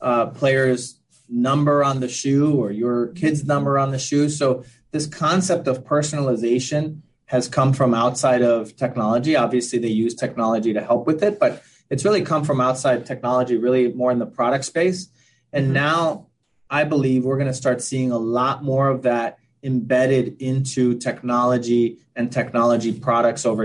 uh, player's number on the shoe or your kid's number on the shoe. So this concept of personalization has come from outside of technology. Obviously, they use technology to help with it, but it's really come from outside technology, really more in the product space. And mm-hmm. now I believe we're going to start seeing a lot more of that embedded into technology and technology products over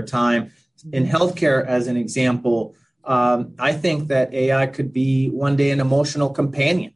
time. In healthcare, as an example, um, I think that AI could be one day an emotional companion.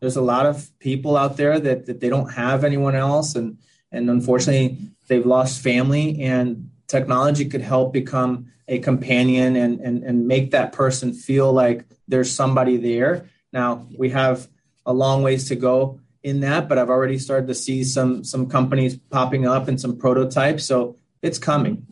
There's a lot of people out there that, that they don't have anyone else, and and unfortunately, they've lost family and technology could help become a companion and, and, and make that person feel like there's somebody there. Now we have a long ways to go in that, but I've already started to see some some companies popping up and some prototypes. So it's coming.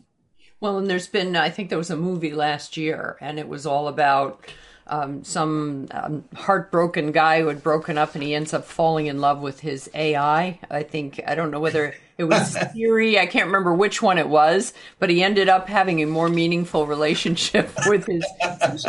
Well, and there's been I think there was a movie last year, and it was all about um, some um, heartbroken guy who had broken up and he ends up falling in love with his AI. I think, I don't know whether it was Siri, I can't remember which one it was, but he ended up having a more meaningful relationship with his,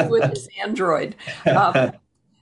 with his Android. Um,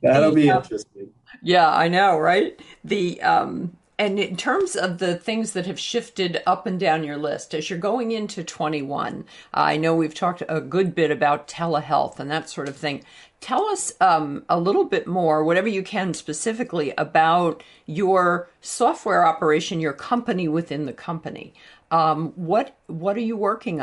That'll the, be uh, interesting. Yeah, I know, right? The, um, and in terms of the things that have shifted up and down your list as you're going into 21 uh, i know we've talked a good bit about telehealth and that sort of thing tell us um, a little bit more, whatever you can specifically, about your software operation, your company within the company. Um, what what are you working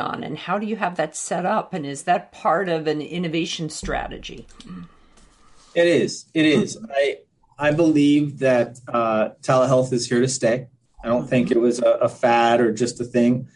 on, and how do you have that set up? And is that part of an innovation strategy? It is. It is. I I believe that uh, telehealth is here to stay. I don't think it was a, a fad or just a thing.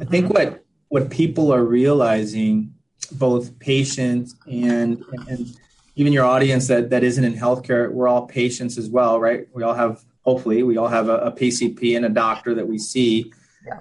I think mm-hmm. what what people are realizing both patients and, and even your audience that, that isn't in healthcare, we're all patients as well, right? We all have, hopefully, we all have a, a PCP and a doctor that we see. Yeah.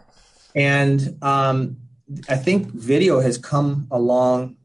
And um, I think video has come along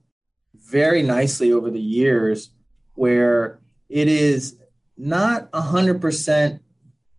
very nicely over the years where it is not 100%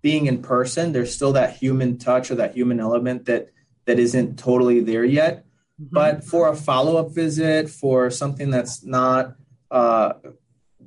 being in person. There's still that human touch or that human element that that isn't totally there yet. Mm-hmm. But for a follow up visit, for something that's not uh,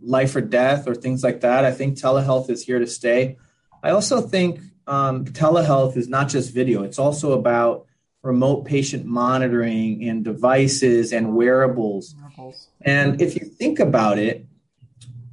life or death or things like that, I think telehealth is here to stay. I also think um, telehealth is not just video, it's also about remote patient monitoring and devices and wearables. wearables. And if you think about it,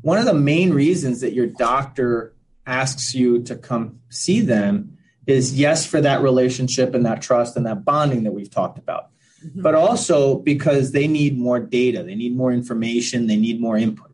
one of the main reasons that your doctor asks you to come see them is yes, for that relationship and that trust and that bonding that we've talked about, mm-hmm. but also because they need more data, they need more information, they need more input,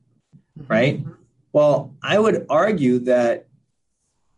mm-hmm. right? Well, I would argue that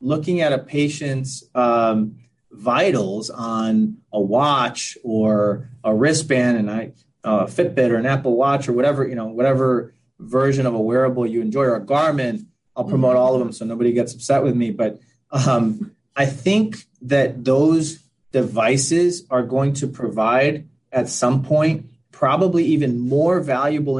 looking at a patient's um, vitals on a watch or a wristband and I, a Fitbit or an Apple Watch or whatever, you know, whatever version of a wearable you enjoy or a Garmin, I'll promote mm-hmm. all of them so nobody gets upset with me. But um, I think that those devices are going to provide at some point probably even more valuable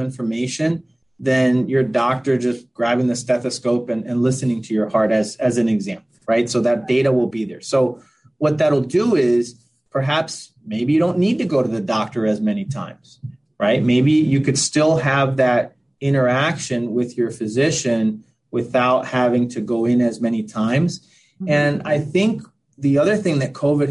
information than your doctor just grabbing the stethoscope and, and listening to your heart as, as an example, right? So that data will be there. So what that'll do is perhaps maybe you don't need to go to the doctor as many times, right? Maybe you could still have that interaction with your physician without having to go in as many times Mm-hmm. And I think the other thing that COVID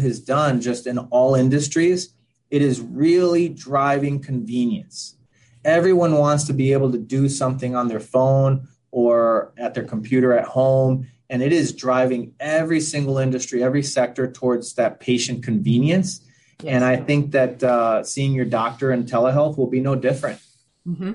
has done, just in all industries, it is really driving convenience. Everyone wants to be able to do something on their phone or at their computer at home. And it is driving every single industry, every sector towards that patient convenience. Yes. And I think that uh, seeing your doctor in telehealth will be no different. Mm-hmm.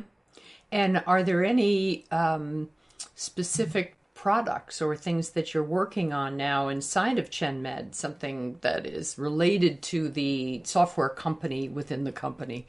And are there any um, specific products or things that you're working on now inside of ChenMed, something that is related to the software company within the company?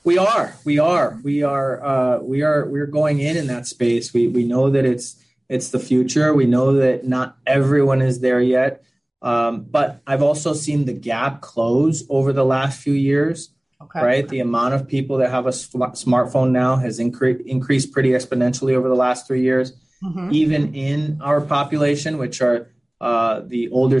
We are, we are, we are, uh, we are, we're going in in that space. We we know that it's it's the future. We know that not everyone is there yet, um, but I've also seen the gap close over the last few years. Okay. Right, the amount of people that have a smartphone now has incre- increased pretty exponentially over the last three years mm-hmm. even in our population, which are uh, the older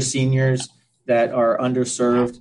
seniors that are underserved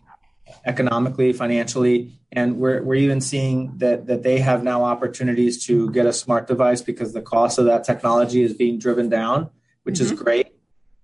economically, financially, and we're we're even seeing that that they have now opportunities to get a smart device because the cost of that technology is being driven down, which mm-hmm. is great.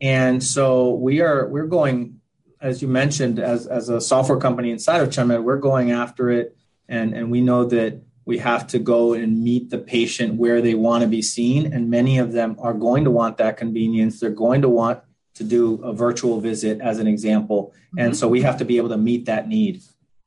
And so we are we're going, as you mentioned, as as a software company inside of ChenMed, we're going after it, and and we know that we have to go and meet the patient where they want to be seen. And many of them are going to want that convenience. They're going to want to do a virtual visit, as an example. Mm-hmm. And so we have to be able to meet that need.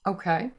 Okay.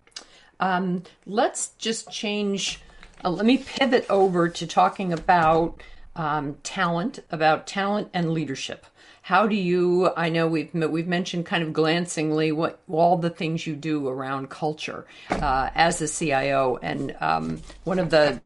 Um, let's just change. Uh, let me pivot over to talking about um, talent, about talent and leadership. How do you? I know we've we've mentioned kind of glancingly what all the things you do around culture uh, as a CIO, and um, one of the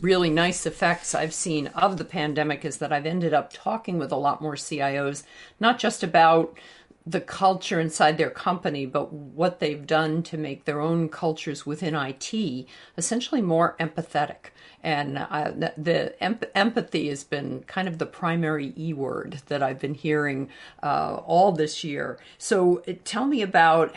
really nice effects I've seen of the pandemic is that I've ended up talking with a lot more CIOs, not just about the culture inside their company, but what they've done to make their own cultures within IT essentially more empathetic. And uh, the empathy has been kind of the primary E word that I've been hearing uh, all this year. So uh, tell me about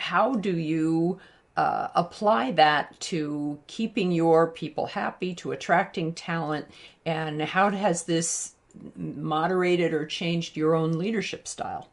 how do you uh, apply that to keeping your people happy, to attracting talent, and how has this moderated or changed your own leadership style?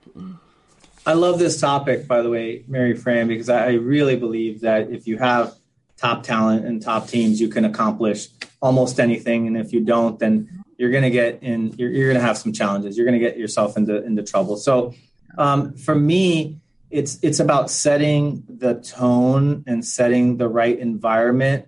I love this topic, by the way, Mary Fran, because I really believe that if you have top talent and top teams, you can accomplish almost anything. And if you don't, then you're going to get in, you're, you're going to have some challenges. You're going to get yourself into, into trouble. So um, for me, it's, it's about setting the tone and setting the right environment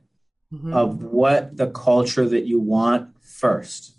mm-hmm. of what the culture that you want 1st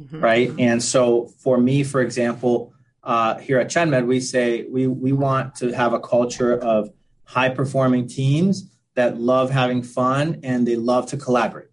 mm-hmm. Right. And so for me, for example, uh, here at ChenMed, we say we, we want to have a culture of high performing teams that love having fun and they love to collaborate.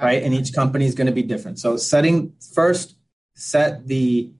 Right. And each company is going to be different. So, setting first, set the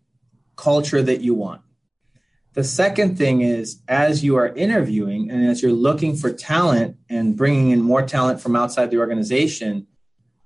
culture that you want. The second thing is as you are interviewing and as you're looking for talent and bringing in more talent from outside the organization,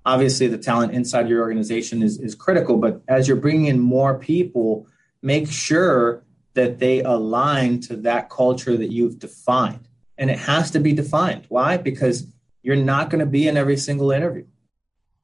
obviously the talent inside your organization is, is critical. But as you're bringing in more people, make sure that they align to that culture that you've defined. And it has to be defined. Why? Because you're not going to be in every single interview,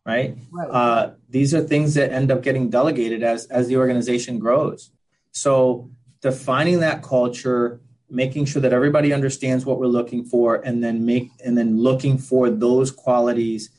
right? right. Uh, these are things that end up getting delegated as as the organization grows. So defining that culture, making sure that everybody understands what we're looking for, and then make and then looking for those qualities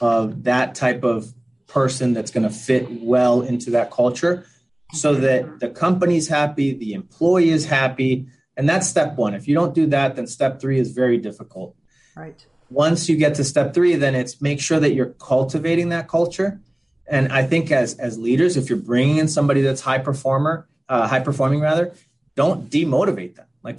of that type of person that's going to fit well into that culture so that the company's happy, the employee is happy. And that's step one. If you don't do that, then step three is very difficult. Right. Once you get to step three, then it's make sure that you're cultivating that culture. And I think as as leaders, if you're bringing in somebody that's high performer, uh, high performing rather, don't demotivate them. Like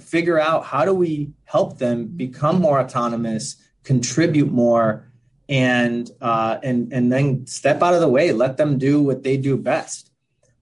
figure out how do we help them become more autonomous, contribute more, and uh, and and then step out of the way. Let them do what they do best.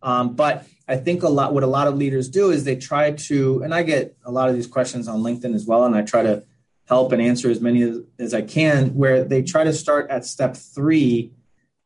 Um, but I think a lot what a lot of leaders do is they try to, and I get a lot of these questions on LinkedIn as well, and I try to help and answer as many as, as I can, where they try to start at step three,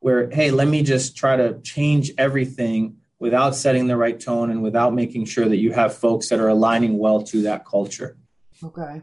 where hey, let me just try to change everything without setting the right tone and without making sure that you have folks that are aligning well to that culture. Okay.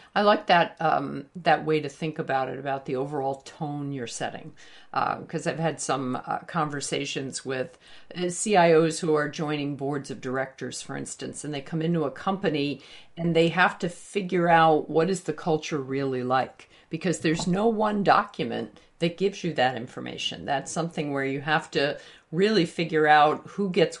I like that um, that way to think about it, about the overall tone you're setting, because uh, I've had some uh, conversations with uh, CIOs who are joining boards of directors, for instance, and they come into a company and they have to figure out what is the culture really like, because there's no one document that gives you that information. That's something where you have to really figure out who gets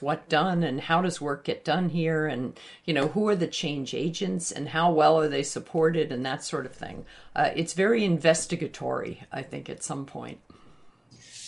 what done and how does work get done here and you know who are the change agents and how well are they supported and that sort of thing. Uh, it's very investigatory i think at some point.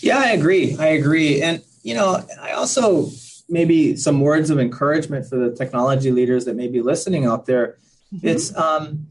Yeah i agree. I agree. And you know i also maybe some words of encouragement for the technology leaders that may be listening out there. Mm-hmm. it's um,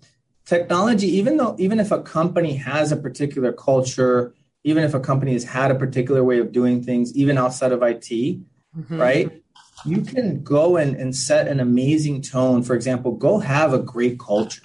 technology even though even if a company has a particular culture even if a company has had a particular way of doing things, even outside of IT, mm-hmm. right? You can go and, and set an amazing tone. For example, go have a great culture.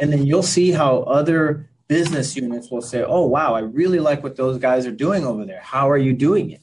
And then you'll see how other business units will say, Oh, wow, I really like what those guys are doing over there. How are you doing it?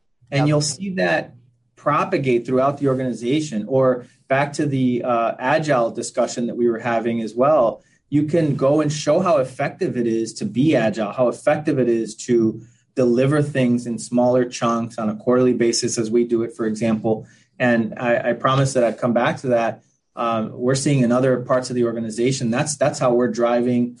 And yep. you'll see that propagate throughout the organization. Or back to the uh, agile discussion that we were having as well you can go and show how effective it is to be agile, how effective it is to deliver things in smaller chunks on a quarterly basis, as we do it, for example. And I, I promise that I'd come back to that. Um, we're seeing in other parts of the organization that's that's how we're driving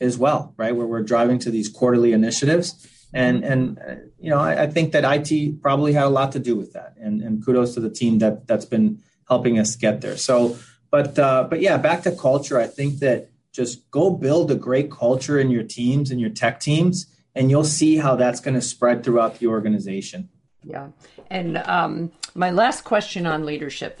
as well, right? Where we're driving to these quarterly initiatives, and and uh, you know I, I, think that IT probably had a lot to do with that, and and kudos to the team that that's been helping us get there. So, but uh, but yeah, back to culture. I think that just go build a great culture in your teams and your tech teams and you'll see how that's going to spread throughout the organization. Yeah. And um, my last question on leadership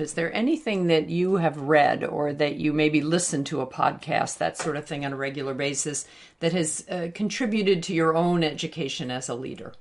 is there anything that you have read or that you maybe listen to a podcast that sort of thing on a regular basis that has uh, contributed to your own education as a leader?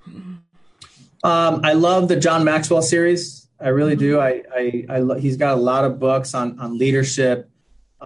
Um, i love the john maxwell series. I really do. I, I, I, he's got a lot of books on, on leadership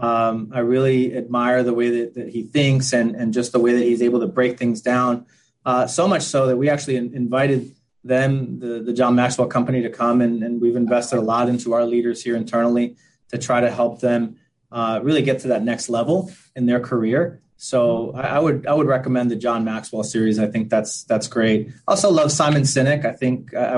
um, I really admire the way that, that, he thinks and, and just the way that he's able to break things down. Uh, so much so that we actually invited them, the, the John Maxwell Company, to come and, and we've invested a lot into our leaders here internally to try to help them uh, really get to that next level in their career. So I, I, would I would recommend the John Maxwell series. I think that's that's great. Also love Simon Sinek. I think I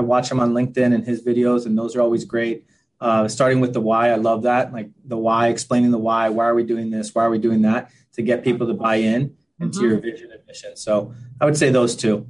watch him on LinkedIn and his videos, and those are always great uh, starting with the why. I love that. Like the why, explaining the why. Why are we doing this? Why are we doing that? To get people to buy in into mm-hmm. your vision and mission. So I would say those two.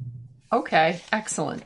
Okay, excellent.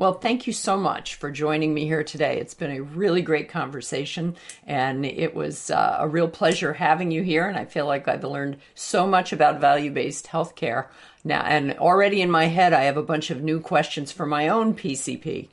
Well, thank you so much for joining me here today. It's been a really great conversation, and it was uh, a real pleasure having you here. And I feel like I've learned so much about value based healthcare now. And already in my head, I have a bunch of new questions for my own PCP.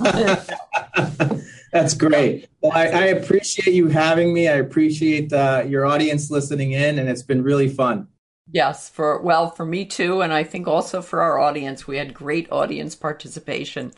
That's great. Well, I, I, appreciate you having me. I appreciate uh, your audience listening in, and it's been really fun. Yes, for well, for me too, and I think also for our audience, we had great audience participation.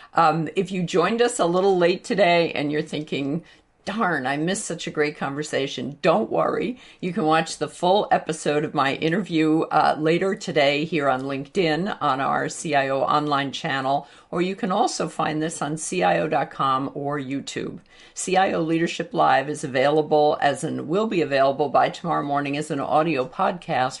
Um, if you joined us a little late today and you're thinking, darn, I missed such a great conversation. Don't worry. You can watch the full episode of my interview uh, later today here on LinkedIn on our CIO online channel, or you can also find this on CIO.com or YouTube. CIO Leadership Live is available as and will be available by tomorrow morning as an audio podcast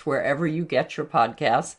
wherever you get your podcasts.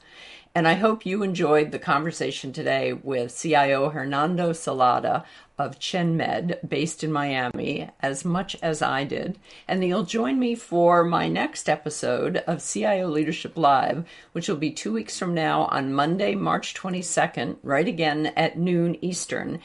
And I hope you enjoyed the conversation today with CIO Hernando Celada of ChenMed, based in Miami, as much as I did, and you'll join me for my next episode of CIO Leadership Live, which will be two weeks from now on Monday, March 22nd, right again at noon Eastern.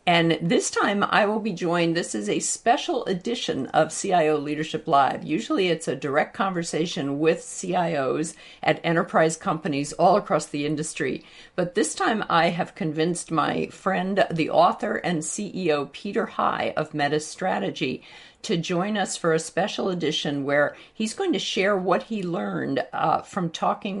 And this time I will be joined. This is a special edition of CIO Leadership Live. Usually it's a direct conversation with CIOs at enterprise companies all across the industry. But this time I have convinced my friend, the author and CEO Peter High of Metis Strategy, to join us for a special edition where he's going to share what he learned uh, from talking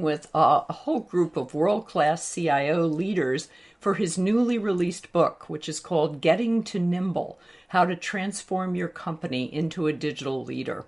with a, a whole group of world class CIO leaders for his newly released book, which is called Getting to Nimble How to Transform Your Company into a Digital Leader.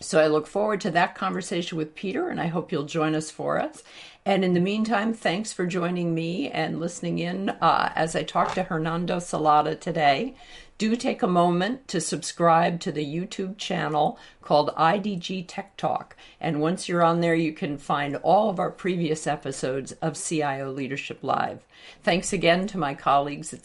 So I look forward to that conversation with Peter, and I hope you'll join us for us. And in the meantime, thanks for joining me and listening in uh, as I talk to Hernando Celada today do take a moment to subscribe to the YouTube channel called IDG Tech Talk. And once you're on there, you can find all of our previous episodes of CIO Leadership Live. Thanks again to my colleagues at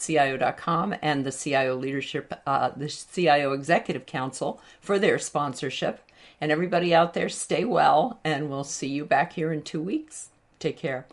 CIO.com and the CIO Leadership, uh, the CIO Executive Council for their sponsorship. And everybody out there, stay well, and we'll see you back here in two weeks. Take care.